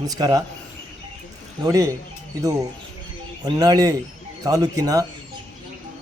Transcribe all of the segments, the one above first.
ನಮಸ್ಕಾರ. ನೋಡಿ, ಇದು ಹೊನ್ನಾಳಿ ತಾಲೂಕಿನ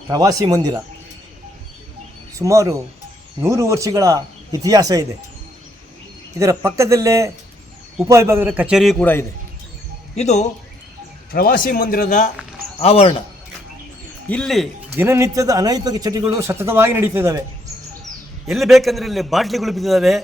ಪ್ರವಾಸಿ ಮಂದಿರ. ಸುಮಾರು ನೂರು ವರ್ಷಗಳ ಇತಿಹಾಸ ಇದೆ. ಇದರ ಪಕ್ಕದಲ್ಲೇ ಉಪವಿಭಾಗದ ಕಚೇರಿ ಕೂಡ ಇದೆ. ಇದು ಪ್ರವಾಸಿ ಮಂದಿರದ ಆವರಣ. ಇಲ್ಲಿ ದಿನನಿತ್ಯದ ಅನೈತಿಕ ಚಟುಗಳು ಸತತವಾಗಿ ನಡೀತಿದ್ದಾವೆ. ಎಲ್ಲಿ ಬೇಕಂದರೆ ಇಲ್ಲಿ ಬಾಟ್ಲಿಗಳು ಬಿದ್ದಿದ್ದಾವೆ,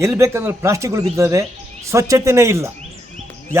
ಎಲ್ಲಿ ಬೇಕಂದ್ರೆ ಪ್ಲಾಸ್ಟಿಕ್ಗಳು ಬಿದ್ದಿದ್ದಾವೆ ಸ್ವಚ್ಛತೆಯೇ ಇಲ್ಲ.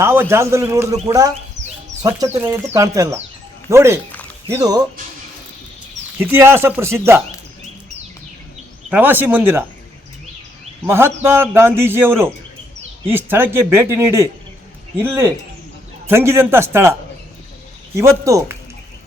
ಯಾವ ಜಾಗದಲ್ಲಿ ನೋಡಿದ್ರೂ ಕೂಡ ಸ್ವಚ್ಛತೆ ಅನ್ನೋದು ಕಾಣ್ತಾ ಇಲ್ಲ. ನೋಡಿ, ಇದು ಇತಿಹಾಸ ಪ್ರಸಿದ್ಧ ಪ್ರವಾಸಿ ಮಂದಿರ. ಮಹಾತ್ಮ ಗಾಂಧೀಜಿಯವರು ಈ ಸ್ಥಳಕ್ಕೆ ಭೇಟಿ ನೀಡಿ ಇಲ್ಲಿ ತಂಗಿದಂಥ ಸ್ಥಳ. ಇವತ್ತು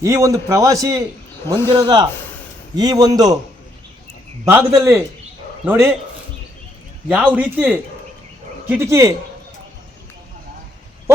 ಈ ಒಂದು ಪ್ರವಾಸಿ ಮಂದಿರದ ಈ ಒಂದು ಭಾಗದಲ್ಲಿ ನೋಡಿ, ಯಾವ ರೀತಿ ಕಿಟಕಿ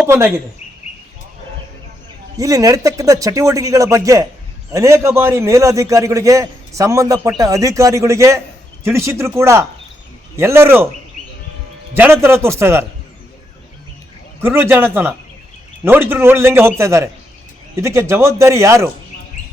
ಓಪನ್ ಆಗಿದೆ ಇಲ್ಲಿ ನಡೀತಕ್ಕಂಥ ಚಟುವಟಿಕೆಗಳ ಬಗ್ಗೆ ಅನೇಕ ಬಾರಿ ಮೇಲಧಿಕಾರಿಗಳಿಗೆ, ಸಂಬಂಧಪಟ್ಟ ಅಧಿಕಾರಿಗಳಿಗೆ ತಿಳಿಸಿದ್ರು ಕೂಡ ಎಲ್ಲರೂ ಜಾಣತನ ತೋರಿಸ್ತಾ ಇದ್ದಾರೆ. ಕುರುಡು ಜಾಣತನ. ನೋಡಿದ್ರು ನೋಡಿದಂಗೆ ಹೋಗ್ತಾ ಇದ್ದಾರೆ. ಇದಕ್ಕೆ ಜವಾಬ್ದಾರಿ ಯಾರು?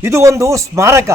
ಇದು ಒಂದು ಸ್ಮಾರಕ.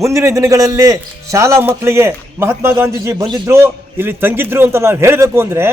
ಮುಂದಿನ ದಿನಗಳಲ್ಲಿ ಶಾಲಾ ಮಕ್ಕಳಿಗೆ ಮಹಾತ್ಮ ಗಾಂಧೀಜಿ ಬಂದಿದ್ದರು ಇಲ್ಲಿ ತಂಗಿದ್ರು ಅಂತ ನಾವು ಹೇಳಬೇಕು ಅಂದರೆ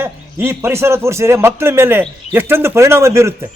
ಈ ಪರಿಸರ ತೋರಿಸಿದರೆ ಮಕ್ಕಳ ಮೇಲೆ ಎಷ್ಟೊಂದು ಪರಿಣಾಮ ಬೀರುತ್ತೆ.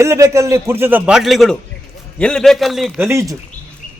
ಎಲ್ಲಿ ಬೇಕಲ್ಲಿ ಕುಡಿದ ಬಾಟ್ಲಿಗಳು, ಎಲ್ಲಿ ಬೇಕಲ್ಲಿ ಗಲೀಜು.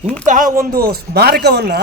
ಇಂತಹ ಒಂದು ಸ್ಮಾರಕವನ್ನು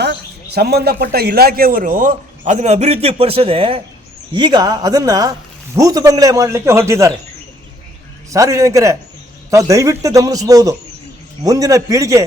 ಸಂಬಂಧಪಟ್ಟ ಇಲಾಖೆಯವರು ಅದನ್ನು ಅಭಿವೃದ್ಧಿ ಪಡಿಸದೆ ಈಗ ಅದನ್ನು ಭೂತ ಬಂಗಲೆ ಮಾಡಲಿಕ್ಕೆ ಹೊರಟಿದ್ದಾರೆ. ಸಾರ್ವಜನಿಕರೇ, ತಾವು ದಯವಿಟ್ಟು ಗಮನಿಸ್ಬೋದು ಮುಂದಿನ ಪೀಳಿಗೆ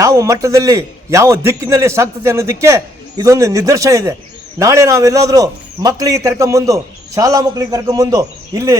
ಯಾವ ಮಟ್ಟದಲ್ಲಿ, ಯಾವ ದಿಕ್ಕಿನಲ್ಲಿ ಸಾಗ್ತದೆ ಅನ್ನೋದಕ್ಕೆ ಇದೊಂದು ನಿದರ್ಶನ ಇದೆ. ನಾಳೆ ನಾವೆಲ್ಲಾದರೂ ಮಕ್ಕಳಿಗೆ ಕರ್ಕೊಂಬಂದು ಶಾಲಾ ಮಕ್ಕಳಿಗೆ ಕರ್ಕೊಂಬಂದು ಇಲ್ಲಿ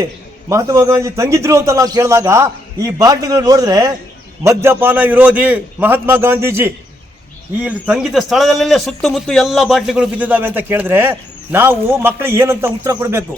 ಮಹಾತ್ಮ ಗಾಂಧಿ ತಂಗಿದ್ರು ಅಂತ ನಾವು ಕೇಳಿದಾಗ ಈ ಬಾಟ್ಲಿಗಳು ನೋಡಿದ್ರೆ ಮದ್ಯಪಾನ ವಿರೋಧಿ ಮಹಾತ್ಮ ಗಾಂಧೀಜಿ. ಈ ತಂಗಿದ ಸ್ಥಳದಲ್ಲೇ ಸುತ್ತಮುತ್ತ ಎಲ್ಲ ಬಾಟ್ಲಿಗಳು ಬಿದ್ದಿದ್ದಾವೆ ಅಂತ ಕೇಳಿದ್ರೆ ನಾವು ಮಕ್ಕಳಿಗೆ ಏನಂತ ಉತ್ತರ ಕೊಡಬೇಕು?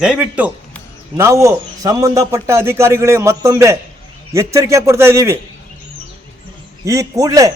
ದಯವಿಟ್ಟು ನಾವು ಸಂಬಂಧಪಟ್ಟ ಅಧಿಕಾರಿಗಳಿಗೆ ಮತ್ತೊಮ್ಮೆ ಎಚ್ಚರಿಕೆ ಕೊಡ್ತಾ ಇದ್ದೀವಿ. ಈ ಕೂಡಲೇ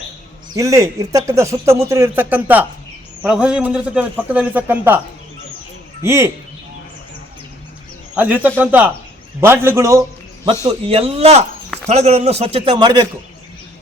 ಇಲ್ಲಿ ಇರ್ತಕ್ಕಂಥ ಸುತ್ತಮುತ್ತಲು ಇರ್ತಕ್ಕಂಥ ಪ್ರವಾಸಿ ಮುಂದಿರ್ತಕ್ಕಂಥ ಪಕ್ಕದಲ್ಲಿರ್ತಕ್ಕಂಥ ಈ ಅಲ್ಲಿರ್ತಕ್ಕಂಥ ಬಾಟ್ಲುಗಳು ಮತ್ತು ಈ ಎಲ್ಲ ಸ್ಥಳಗಳನ್ನು ಸ್ವಚ್ಛತೆ ಮಾಡಬೇಕು.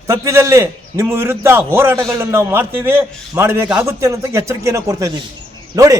ತಪ್ಪಿದಲ್ಲಿ ನಿಮ್ಮ ವಿರುದ್ಧ ಹೋರಾಟಗಳನ್ನು ನಾವು ಮಾಡ್ತೀವಿ, ಮಾಡಬೇಕಾಗುತ್ತೆ ಅನ್ನೋಂಥ ಎಚ್ಚರಿಕೆಯನ್ನು ಕೊಡ್ತಾ ಇದ್ದೀವಿ. ನೋಡಿ,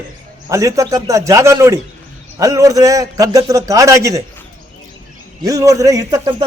ಅಲ್ಲಿರ್ತಕ್ಕಂಥ ಜಾಗ ನೋಡಿ. ಅಲ್ಲಿ ನೋಡಿದ್ರೆ ಕಗ್ಗತ್ತಿನ ಕಾಡಾಗಿದೆ. ಇಲ್ಲಿ ನೋಡಿದ್ರೆ ಇರ್ತಕ್ಕಂಥ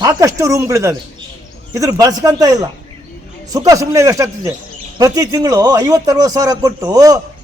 ಸಾಕಷ್ಟು ರೂಮ್ಗಳಿದ್ದಾವೆ. ಇದ್ರ ಬಳಸ್ಕೊಂತ ಇಲ್ಲ. ಸುಖ ಸುಮ್ಮನೆ ವೇಸ್ಟ್ ಆಗ್ತಿದೆ. ಪ್ರತಿ ತಿಂಗಳು ಐವತ್ತರವತ್ತು ಸಾವಿರ ಕೊಟ್ಟು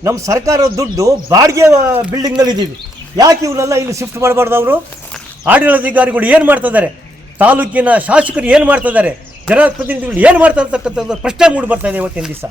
ನಮ್ಮ ಸರ್ಕಾರದ ದುಡ್ಡು ಬಾಡಿಗೆ ಬಿಲ್ಡಿಂಗ್ನಲ್ಲಿ ಇದ್ದೀವಿ ಯಾಕೆ ಇವನ್ನೆಲ್ಲ ಇಲ್ಲಿ ಶಿಫ್ಟ್ ಮಾಡಬಾರ್ದು ಅವರು? ಆಡಳಿತಾಧಿಕಾರಿಗಳು ಏನು ಮಾಡ್ತಿದ್ದಾರೆ? ತಾಲೂಕಿನ ಶಾಸಕರು ಏನು ಮಾಡ್ತಿದ್ದಾರೆ? ಜನಪ್ರತಿನಿಧಿಗಳು ಏನು ಮಾಡ್ತಾ ಇರ್ತಕ್ಕಂಥದ್ದು ಪ್ರಶ್ನೆ ಮೂಡಿ ಬರ್ತಾ ಇದೆ ಇವತ್ತಿನ ದಿವಸ.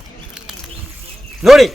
ನೋಡಿ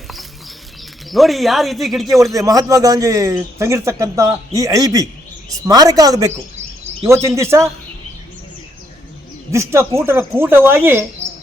ನೋಡಿ ಯಾವ ರೀತಿ ಕಿಟಕಿ ಹೊಡೆದಿದೆ? ಮಹಾತ್ಮ ಗಾಂಧಿ ತಂಗಿರ್ತಕ್ಕಂಥ ಈ ಐ ಬಿ ಸ್ಮಾರಕ ಆಗಬೇಕು. ಇವತ್ತಿನ ದಿವಸ ದುಷ್ಟ ಕೂಟರ ಕೂಟವಾಗಿ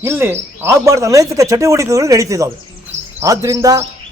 ಇಲ್ಲಿ ಆಗಬಾರ್ದು ಅನೈತಿಕ ಚಟುವಟಿಕೆಗಳು ನಡೀತಿದ್ದಾವೆ. ಆದ್ದರಿಂದ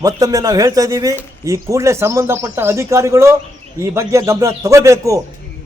ಮತ್ತೊಮ್ಮೆ ನಾವು ಹೇಳ್ತಾ ಇದ್ದೀವಿ, ಈ ಕೂಡಲೇ ಸಂಬಂಧಪಟ್ಟ ಅಧಿಕಾರಿಗಳು ಈ ಬಗ್ಗೆ ಗಮನ ತಗೋಬೇಕು.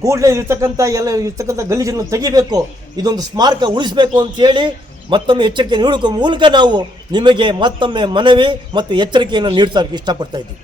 ಕೂಡಲೇ ಇರ್ತಕ್ಕಂಥ ಎಲ್ಲ ಇರ್ತಕ್ಕಂಥ ಗಲೀಜನ್ನು ತೆಗಿಬೇಕು. ಇದೊಂದು ಸ್ಮಾರಕ ಉಳಿಸಬೇಕು ಅಂತೇಳಿ ಮತ್ತೊಮ್ಮೆ ಎಚ್ಚರಿಕೆ ನೀಡುವ ಮೂಲಕ ನಾವು ನಿಮಗೆ ಮತ್ತೊಮ್ಮೆ ಮನವಿ ಮತ್ತು ಎಚ್ಚರಿಕೆಯನ್ನು ನೀಡ್ತಾ ಇಷ್ಟಪಡ್ತಾ ಇದ್ದೀವಿ.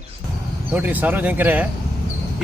ನೋಡಿರಿ ಸಾರ್ವಜನಿಕರೇ,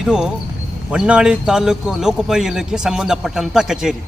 ಇದು ಹೊನ್ನಾಳಿ ತಾಲೂಕು ಲೋಕೋಪಯೋಗಿ ಇಲಾಖೆ ಸಂಬಂಧಪಟ್ಟಂಥ ಕಚೇರಿ.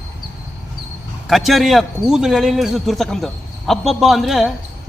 ಕಚೇರಿಯ ಕೂದಲು ಎಳೆಯಲಿಟ್ಟು ತುರ್ತಕ್ಕಂಥ ಹಬ್ಬಬ್ಬ ಅಂದರೆ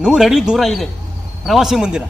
ನೂರು ಅಡಿ ದೂರ ಇದೆ, ಪ್ರವಾಸಿ ಮಂದಿರ.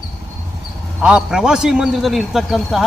ಆ ಪ್ರವಾಸಿ ಮಂದಿರದಲ್ಲಿ ಇರ್ತಕ್ಕಂತಹ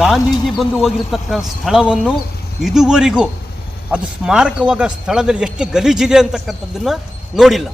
ಗಾಂಧೀಜಿ ಬಂದು ಹೋಗಿರ್ತಕ್ಕಂಥ ಸ್ಥಳವನ್ನು ಇದುವರೆಗೂ, ಅದು ಸ್ಮಾರಕವಾದ ಸ್ಥಳದಲ್ಲಿ ಎಷ್ಟು ಗಲೀಜಿದೆ ಅಂತಕ್ಕಂಥದ್ದನ್ನು ನೋಡಿಲ್ಲ.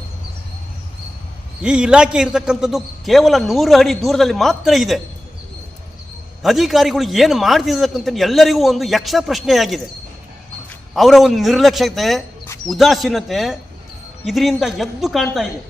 ಈ ಇಲಾಖೆ ಇರತಕ್ಕಂಥದ್ದು ಕೇವಲ ನೂರು ಅಡಿ ದೂರದಲ್ಲಿ ಮಾತ್ರ ಇದೆ. ಅಧಿಕಾರಿಗಳು ಏನು ಮಾಡ್ತಿರ್ತಕ್ಕಂಥ ಎಲ್ಲರಿಗೂ ಒಂದು ಯಕ್ಷ ಪ್ರಶ್ನೆಯಾಗಿದೆ. ಅವರ ಒಂದು ನಿರ್ಲಕ್ಷ್ಯತೆ ಉದಾಸೀನತೆ ಇದರಿಂದ ಎದ್ದು ಕಾಣ್ತಾ ಇದೆ.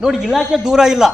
ನೋಡಿ, ಇಲಾಖೆ ದೂರ ಇಲ್ಲ.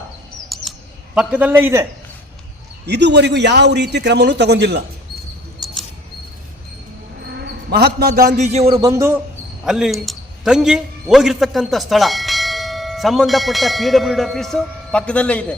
ಪಕ್ಕದಲ್ಲೇ ಇದೆ. ಇದುವರೆಗೂ ಯಾವ ರೀತಿ ಕ್ರಮವೂ ತಗೊಂಡಿಲ್ಲ. ಮಹಾತ್ಮ ಗಾಂಧೀಜಿಯವರು ಬಂದು ಅಲ್ಲಿ ತಂಗಿ ಹೋಗಿರ್ತಕ್ಕಂಥ ಸ್ಥಳ, ಸಂಬಂಧಪಟ್ಟ ಪಿ ಡಬ್ಲ್ಯೂ ಡಿ ಆಫೀಸು ಪಕ್ಕದಲ್ಲೇ ಇದೆ.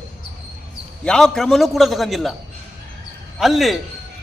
ಯಾವ ಕ್ರಮನೂ ಕೂಡ ತಗೊಂಡಿಲ್ಲ. ಅಲ್ಲಿ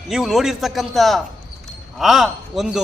ನೀವು ನೋಡಿರ್ತಕ್ಕಂಥ ಆ ಒಂದು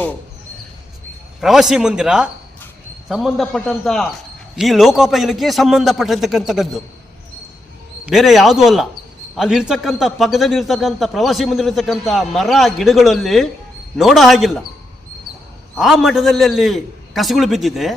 ಪ್ರವಾಸಿ ಮಂದಿರ ಸಂಬಂಧಪಟ್ಟಂಥ ಈ ಲೋಕೋಪಯೋಗಕ್ಕೆ ಸಂಬಂಧಪಟ್ಟಿರ್ತಕ್ಕಂಥದ್ದು. ಬೇರೆ ಯಾವುದೂ ಅಲ್ಲ. ಅಲ್ಲಿರ್ತಕ್ಕಂಥ ಪಕ್ಕದಲ್ಲಿ ಇರ್ತಕ್ಕಂಥ, ಪ್ರವಾಸಿ ಮಂದಿರ ಇರ್ತಕ್ಕಂಥ ಮರ, ಗಿಡಗಳಲ್ಲಿ ನೋಡೋ ಹಾಗಿಲ್ಲ. ಆ ಮಠದಲ್ಲಿ ಅಲ್ಲಿ ಕಸಗಳು ಬಿದ್ದಿದೆ.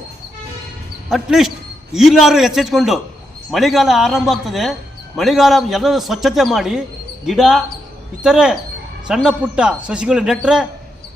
ಅಟ್ಲೀಸ್ಟ್ ಈಗಲಾರು ಎಚ್ಚೆಚ್ಕೊಂಡು ಮಳೆಗಾಲ ಆರಂಭ ಆಗ್ತದೆ. ಮಳೆಗಾಲ ಎಲ್ಲ ಸ್ವಚ್ಛತೆ ಮಾಡಿ ಗಿಡ, ಇತರೆ ಸಣ್ಣ ಪುಟ್ಟ ಸಸಿಗಳು ನೆಟ್ಟರೆ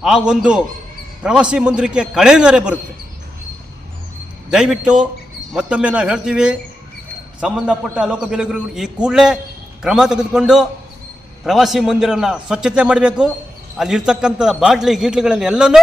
ಆ ಒಂದು ಪ್ರವಾಸಿ ಮಂದಿರಕ್ಕೆ ಕಳೆದರೆ ಬರುತ್ತೆ. ದಯವಿಟ್ಟು ಮತ್ತೊಮ್ಮೆ ನಾವು ಹೇಳ್ತೀವಿ, ಸಂಬಂಧಪಟ್ಟ ಲೋಕಬೆಲೆಗಳು ಈ ಕೂಡಲೇ ಕ್ರಮ ತೆಗೆದುಕೊಂಡು ಪ್ರವಾಸಿ ಮಂದಿರನ ಸ್ವಚ್ಛತೆ ಮಾಡಬೇಕು. ಅಲ್ಲಿರ್ತಕ್ಕಂಥ ಬಾಟ್ಲಿ ಗೀಟ್ಲಿಗಳಲ್ಲಿ ಎಲ್ಲನೂ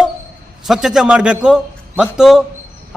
ಸ್ವಚ್ಛತೆ ಮಾಡಬೇಕು. ಮತ್ತು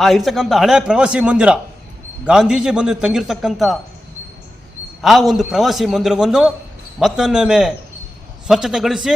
ಆ ಇರ್ತಕ್ಕಂಥ ಹಳೆ ಪ್ರವಾಸಿ ಮಂದಿರ, ಗಾಂಧೀಜಿ ಬಂದು ತಂಗಿರ್ತಕ್ಕಂಥ ಆ ಒಂದು ಪ್ರವಾಸಿ ಮಂದಿರವನ್ನು ಮತ್ತೊಮ್ಮೆ ಸ್ವಚ್ಛತೆಗೊಳಿಸಿ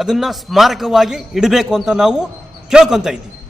ಅದನ್ನು ಸ್ಮಾರಕವಾಗಿ ಇಡಬೇಕು ಅಂತ ನಾವು ಕೇಳ್ಕೊತಾ ಇದ್ದೀವಿ.